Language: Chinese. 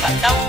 反倒